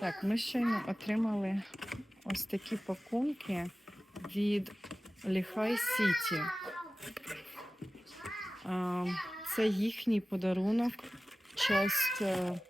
Так, ми щойно отримали ось такі пакунки від Ліхай Сіті. Це їхній подарунок в честь е,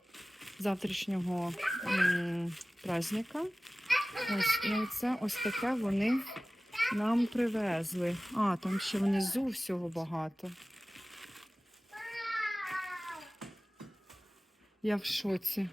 завтрашнього праздника. Ось, і це ось таке вони нам привезли. А, там ще внизу всього багато. Я в шоці.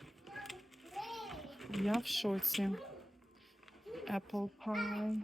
Я в шоці. Apple pie.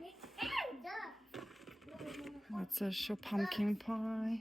Це що pumpkin pie.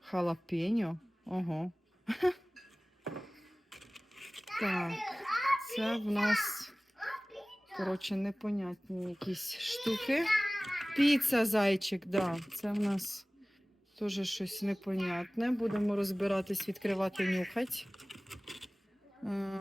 Халапеньо. Ого. Так, це в нас, коротше, непонятні якісь штуки. Піца, зайчик, да. Це в нас теж щось непонятне. Будемо розбиратись, відкривати, нюхать. Е,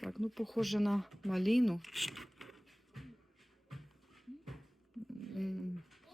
так, ну, похоже на маліну.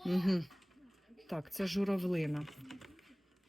Угу. Так, це журавлина.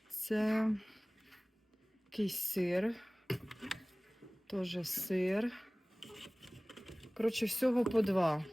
Це якийсь сир. Теж сир. Коротше, всього по два.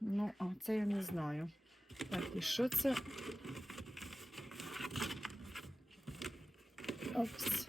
Ну, а це я не знаю. Так, і що це? Опс.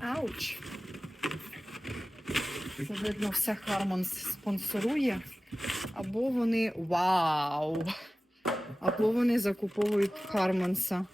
Ауч. Це видно, все Хармон спонсорує. Або вони. Вау! Або вони закуповують в Хармонса.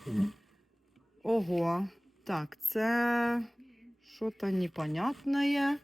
Ого. Так, це що-то непонятне.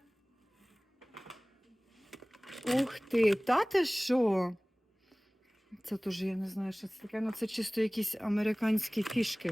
Ух ти, та ти що? Це теж я не знаю, що це таке. Ну це чисто якісь американські фішки.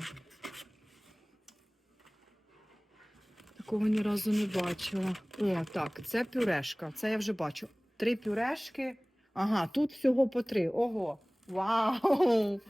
Такого ні разу не бачила. О, так, це пюрешка. Це я вже бачу. Три пюрешки. Ага, тут всього по три. Ого. Вау!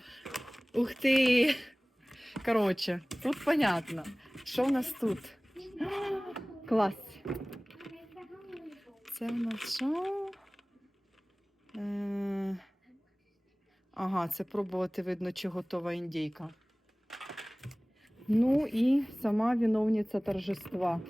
Ух ти! Коротше, тут понятно. Що в нас тут? Клас. Це в нас що? Е... Ага, це пробувати видно, чи готова індійка. Ну і сама виновниця торжества.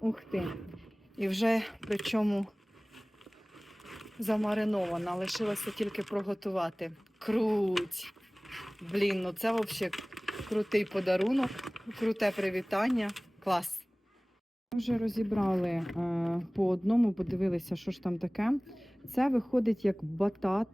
Ух ти. І вже причому замаринована. Лишилося тільки приготувати. Круть. Блін, ну це взагалі крутий подарунок, круте привітання. Клас. Ми вже розібрали е, по одному, подивилися, що ж там таке. Це виходить як батат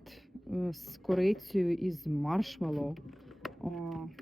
е, з корицею і з маршмеллоу.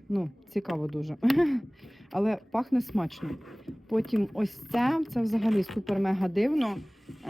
Ну, цікаво дуже. Але пахне смачно. Потім ось це, це взагалі супер-мега дивно.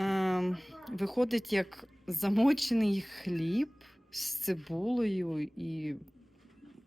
Е, виходить як замочений хліб з цибулею і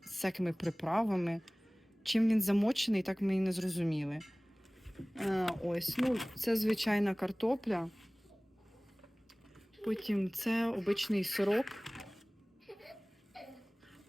всякими приправами. Чим він замочений, так ми і не зрозуміли. Е, ось, ну, це звичайна картопля. Потім це обичний сироп.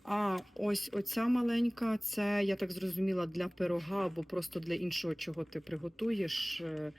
А ось оця маленька, це, я так зрозуміла, для пирога або просто для іншого, чого ти приготуєш. Е,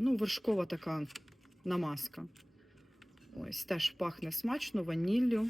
Ну, вершкова така намазка. Ось теж пахне смачно, ваніллю.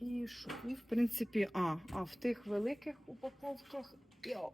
І що? І, в принципі, а, а в тих великих упаковках йо,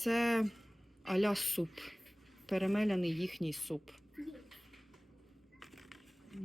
це аля суп. Перемеляний їхній суп.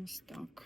Ось так.